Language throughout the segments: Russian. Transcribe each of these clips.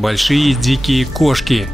Большие дикие кошки.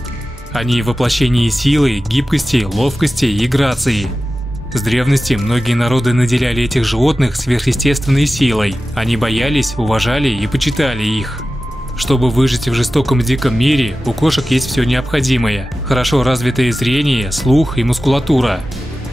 Они воплощение силы, гибкости, ловкости и грации. С древности многие народы наделяли этих животных сверхъестественной силой. Они боялись, уважали и почитали их. Чтобы выжить в жестоком диком мире, у кошек есть все необходимое. Хорошо развитое зрение, слух и мускулатура.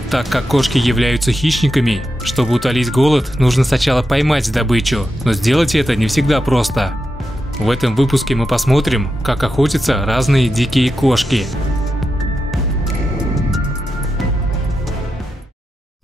Так как кошки являются хищниками, чтобы утолить голод, нужно сначала поймать добычу, но сделать это не всегда просто. В этом выпуске мы посмотрим, как охотятся разные дикие кошки.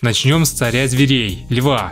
Начнем с царя зверей – льва.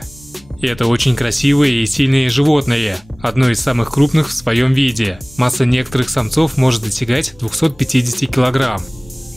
Это очень красивое и сильное животное, одно из самых крупных в своем виде. Масса некоторых самцов может достигать 250 килограмм.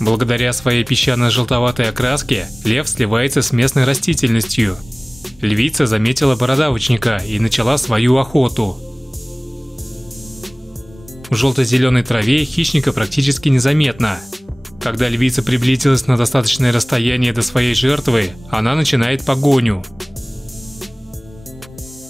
Благодаря своей песчано-желтоватой окраске лев сливается с местной растительностью. Львица заметила бородавочника и начала свою охоту. В желто-зеленой траве хищника практически незаметно. Когда львица приблизилась на достаточное расстояние до своей жертвы, она начинает погоню.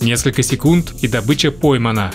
Несколько секунд и добыча поймана.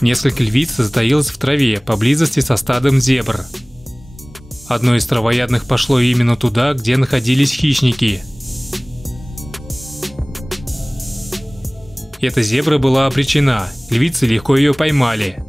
Несколько львиц затаилось в траве поблизости со стадом зебр. Одно из травоядных пошло именно туда, где находились хищники. Эта зебра была обречена, львицы легко ее поймали.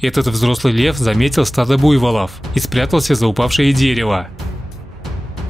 Этот взрослый лев заметил стадо буйволов и спрятался за упавшее дерево.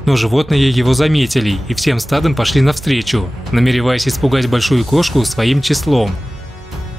Но животные его заметили и всем стадом пошли навстречу, намереваясь испугать большую кошку своим числом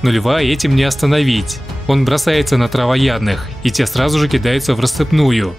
но льва этим не остановить. Он бросается на травоядных, и те сразу же кидаются в рассыпную.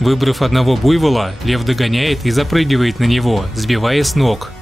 Выбрав одного буйвола, лев догоняет и запрыгивает на него, сбивая с ног.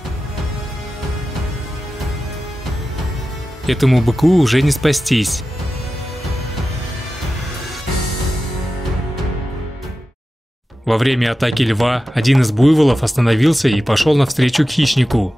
Этому быку уже не спастись. Во время атаки льва один из буйволов остановился и пошел навстречу к хищнику.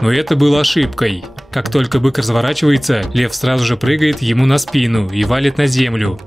Но это было ошибкой. Как только бык разворачивается, лев сразу же прыгает ему на спину и валит на землю.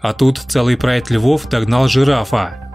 А тут целый прайд львов догнал жирафа.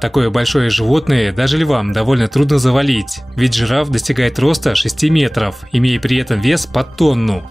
Такое большое животное даже львам довольно трудно завалить, ведь жираф достигает роста 6 метров, имея при этом вес под тонну.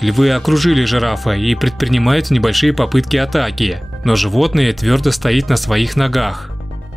Львы окружили жирафа и предпринимают небольшие попытки атаки, но животное твердо стоит на своих ногах.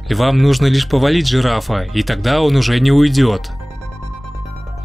Вам нужно лишь повалить жирафа, и тогда он уже не уйдет.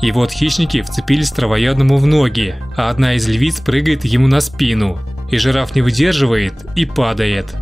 И вот хищники вцепились травоядному в ноги, а одна из львиц прыгает ему на спину, и жираф не выдерживает и падает.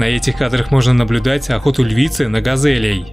На этих кадрах можно наблюдать охоту львицы на газелей.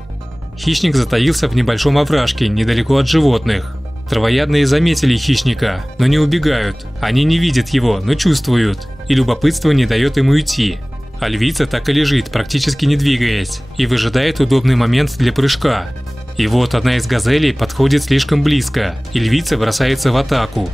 Хищник затаился в небольшом овражке недалеко от животных. Травоядные заметили хищника, но не убегают. Они не видят его, но чувствуют, и любопытство не дает ему уйти. А львица так и лежит, практически не двигаясь, и выжидает удобный момент для прыжка. И вот одна из газелей подходит слишком близко, и львица бросается в атаку.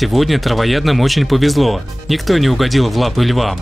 Сегодня травоядным очень повезло, никто не угодил в лапы львам.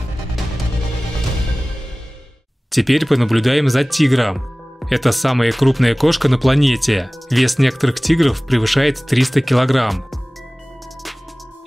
Теперь понаблюдаем за тигром. Это самая крупная кошка на планете. Вес некоторых тигров превышает 300 килограмм.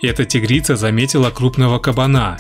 Эта тигрица заметила крупного кабана.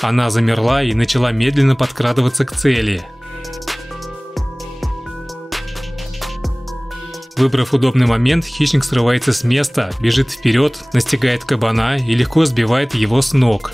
Она замерла и начала медленно подкрадываться к цели. Выбрав удобный момент, хищник срывается с места, бежит вперед, настигает кабана и легко сбивает его с ног.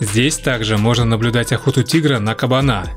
Здесь также можно наблюдать охоту тигра на кабана.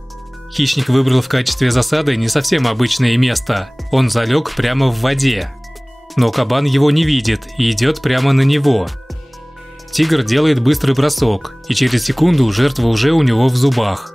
Хищник выбрал в качестве засады не совсем обычное место. Он залег прямо в воде. Но кабан его не видит и идет прямо на него. Тигр делает быстрый бросок, и через секунду жертва уже у него в зубах.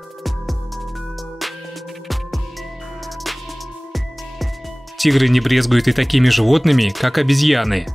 Тигры не брезгуют и такими животными, как обезьяны.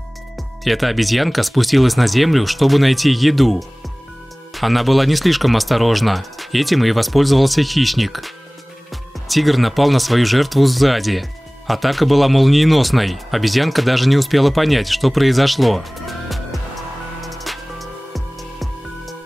Эта обезьянка спустилась на землю, чтобы найти еду, она была не слишком осторожна, этим и воспользовался хищник. Тигр напал на свою жертву сзади. Атака была молниеносной, обезьянка даже не успела понять, что произошло.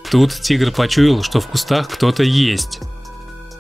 Тут тигр почуял, что в кустах кто-то есть.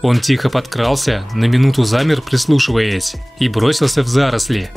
Он тихо подкрался, на минуту замер, прислушиваясь, и бросился в заросли.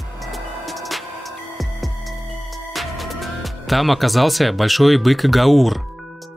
Там оказался большой бык Гаур.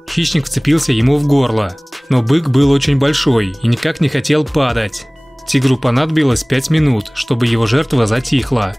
Хищник вцепился ему в горло, но бык был очень большой и никак не хотел падать. Тигру понадобилось 5 минут, чтобы его жертва затихла.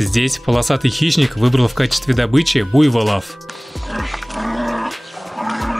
Здесь полосатый хищник выбрал в качестве добычи буйволов.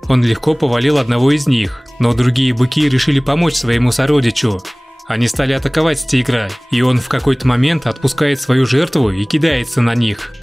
Он легко повалил одного из них, но другие быки решили помочь своему сородичу. Они стали атаковать тигра, и он в какой-то момент отпускает свою жертву и кидается на них.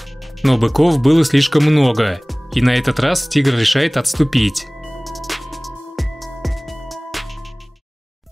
Но быков было слишком много, и на этот раз тигр решает отступить.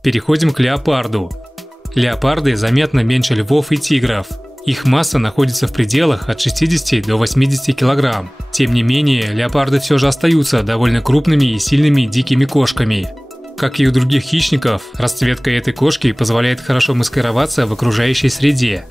Переходим к леопарду. Леопарды заметно меньше львов и тигров, их масса находится в пределах от 60 до 80 кг. Тем не менее, леопарды все же остаются довольно крупными и сильными дикими кошками. Как и у других хищников, расцветка этой кошки позволяет хорошо маскироваться в окружающей среде.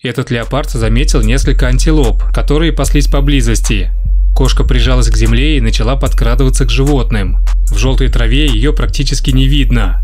Этот леопард заметил несколько антилоп, которые паслись поблизости. Кошка прижалась к земле и начала подкрадываться к животным. В желтой траве ее практически не видно.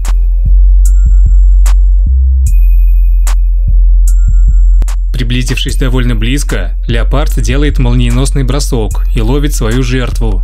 Приблизившись довольно близко, леопард делает молниеносный бросок и ловит свою жертву.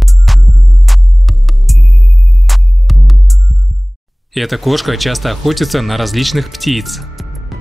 Эта кошка часто охотится на различных птиц.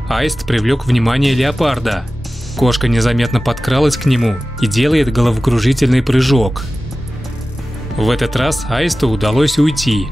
Аист привлек внимание леопарда. Кошка незаметно подкралась к нему и делает головокружительный прыжок. В этот раз Аисту удалось уйти,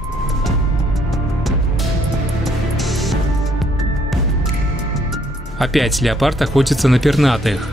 Опять леопард охотится на пернатых.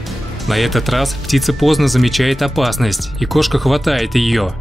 На этот раз птица поздно замечает опасность, и кошка хватает ее.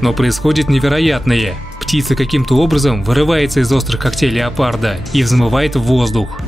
Но происходит невероятное. Птица каким-то образом вырывается из острых когтей леопарда и взмывает в воздух.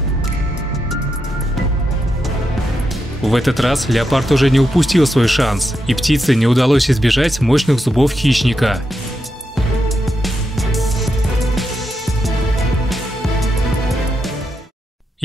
В этот раз леопард уже не упустил свой шанс, и птице не удалось избежать мощных зубов хищника.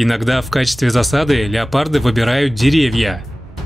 Иногда в качестве засады леопарды выбирают деревья.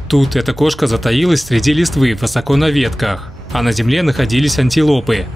Тут эта кошка затаилась среди листвы высоко на ветках, а на земле находились антилопы.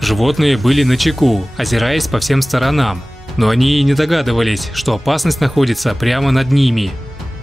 Животные были на чеку, озираясь по всем сторонам, но они и не догадывались, что опасность находится прямо над ними.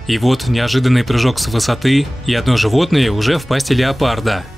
И вот неожиданный прыжок с высоты, и одно животное уже в пасти леопарда –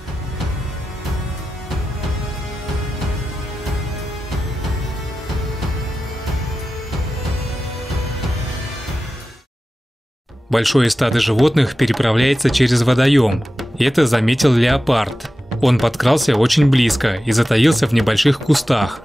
Большое стадо животных переправляется через водоем. Это заметил леопард. Он подкрался очень близко и затаился в небольших кустах.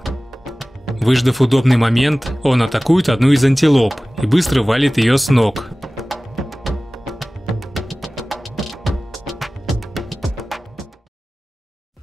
Выждав удобный момент, он атакует одну из антилоп и быстро валит ее с ног.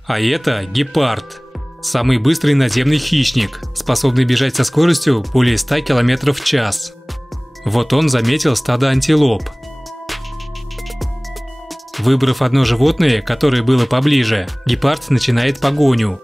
А это гепард. Самый быстрый наземный хищник, способный бежать со скоростью более 100 км в час. Вот он заметил стадо антилоп. Выбрав одно животное, которое было поближе, гепард начинает погоню.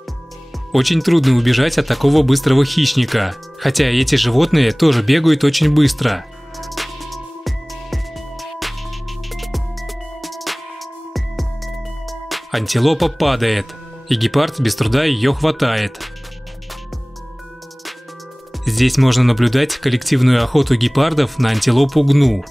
Очень трудно убежать от такого быстрого хищника, хотя эти животные тоже бегают очень быстро. Антилопа падает, и гепард без труда ее хватает. Здесь можно наблюдать коллективную охоту гепардов на антилопу гну.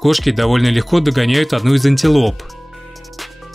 Кошки довольно легко догоняют одну из антилоп.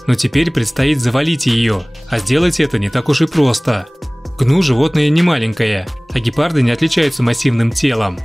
Но теперь предстоит завалить ее, а сделать это не так уж и просто. Гну животное не маленькое, а гепарды не отличаются массивным телом.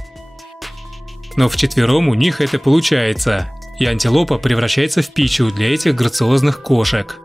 Но вчетвером у них это получается, и антилопа превращается в пищу для этих грациозных кошек.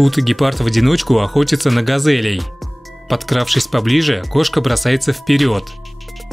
Тут гепард в одиночку охотится на газелей. Подкравшись поближе, кошка бросается вперед.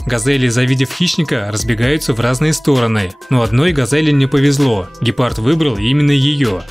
Газели, завидев хищника, разбегаются в разные стороны, но одной газели не повезло, гепард выбрал именно ее.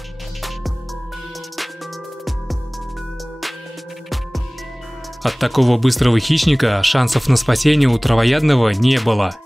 От такого быстрого хищника шансов на спасение у травоядного не было.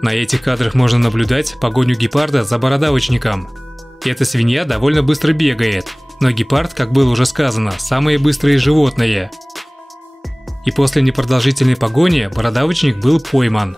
На этих кадрах можно наблюдать погоню гепарда за бородавочником. Эта свинья довольно быстро бегает. Но гепард, как было уже сказано, самые быстрые животные. И после непродолжительной погони бородавочник был пойман.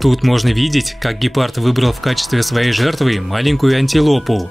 Тут можно видеть, как гепард выбрал в качестве своей жертвы маленькую антилопу.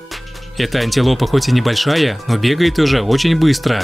Эта антилопа хоть и небольшая, но бегает уже очень быстро.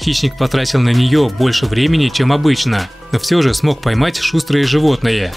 Хищник потратил на нее больше времени, чем обычно, но все же смог поймать шустрое животное.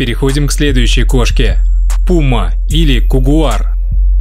Переходим к следующей кошке. Пума или кугуар.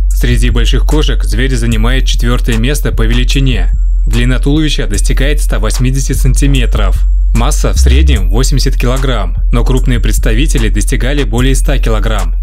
Среди больших кошек зверь занимает четвертое место по величине. Длина туловища достигает 180 сантиметров. Масса в среднем 80 килограмм, но крупные представители достигали более 100 килограмм.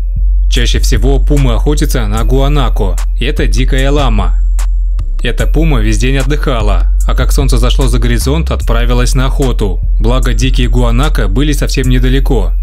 Чаще всего пумы охотятся на гуанако, это дикая лама. Эта пума весь день отдыхала, а как солнце зашло за горизонт, отправилась на охоту. Благо дикие гуанако были совсем недалеко,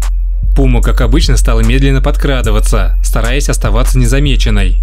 Пума, как обычно, стала медленно подкрадываться, стараясь оставаться незамеченной.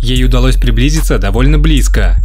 Ей удалось приблизиться довольно близко.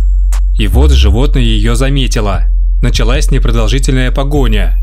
И вот животное ее заметило. Началась непродолжительная погоня.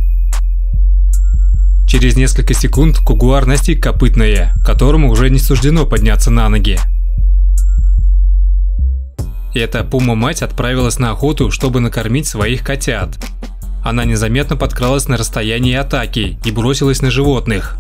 Через несколько секунд кугуар настиг копытное, которому уже не суждено подняться на ноги. Эта пума-мать отправилась на охоту, чтобы накормить своих котят. Она незаметно подкралась на расстоянии атаки и бросилась на животных.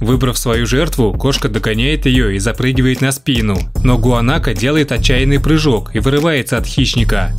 Выбрав свою жертву, кошка догоняет ее и запрыгивает на спину, но Гуанака делает отчаянный прыжок и вырывается от хищника.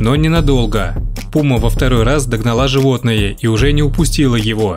Но ненадолго. Пума во второй раз догнала животное и уже не упустила его.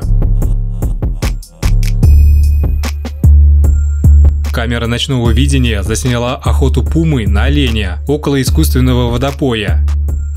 Камера ночного видения засняла охоту пумы на оленя около искусственного водопоя.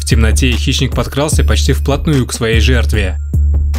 Темноте хищник подкрался почти вплотную к своей жертве.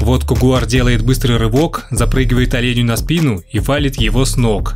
Вот кугуар делает быстрый рывок, запрыгивает оленю на спину и валит его с ног.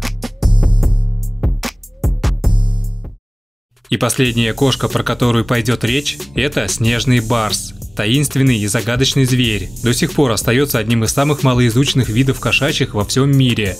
И последняя кошка, про которую пойдет речь, это снежный барс. Таинственный и загадочный зверь до сих пор остается одним из самых малоизученных видов кошачьих во всем мире.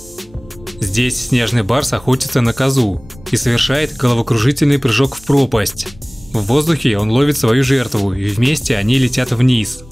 Здесь снежный барс охотится на козу и совершает головокружительный прыжок в пропасть. В воздухе он ловит свою жертву, и вместе они летят вниз.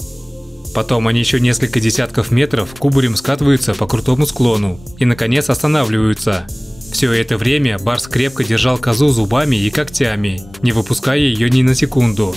Потом они еще несколько десятков метров кубарем скатываются по крутому склону и наконец останавливаются. Все это время Барс крепко держал козу зубами и когтями, не выпуская ее ни на секунду.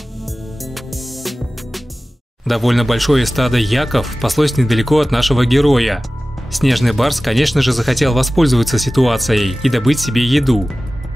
Довольно большое стадо яков паслось недалеко от нашего героя. Снежный Барс, конечно же, захотел воспользоваться ситуацией и добыть себе еду,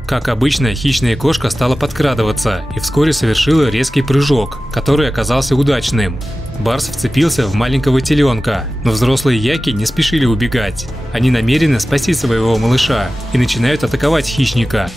как обычно, хищная кошка стала подкрадываться и вскоре совершила резкий прыжок, который оказался удачным. Барс вцепился в маленького теленка, но взрослые яки не спешили убегать. Они намерены спасти своего малыша и начинают атаковать хищника.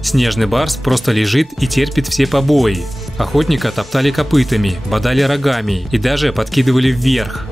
Снежный барс просто лежит и терпит все побои. Охотника топтали копытами, бодали рогами и даже подкидывали вверх.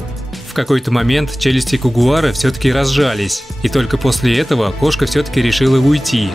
В какой-то момент челюсти кугуара все-таки разжались, и только после этого кошка все-таки решила уйти.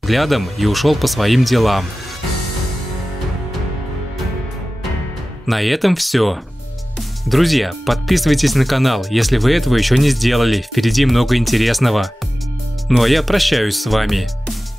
Взглядом и ушел по своим делам. На этом все. Друзья, подписывайтесь на канал, если вы этого еще не сделали, впереди много интересного. Ну а я прощаюсь с вами.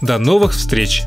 До новых встреч!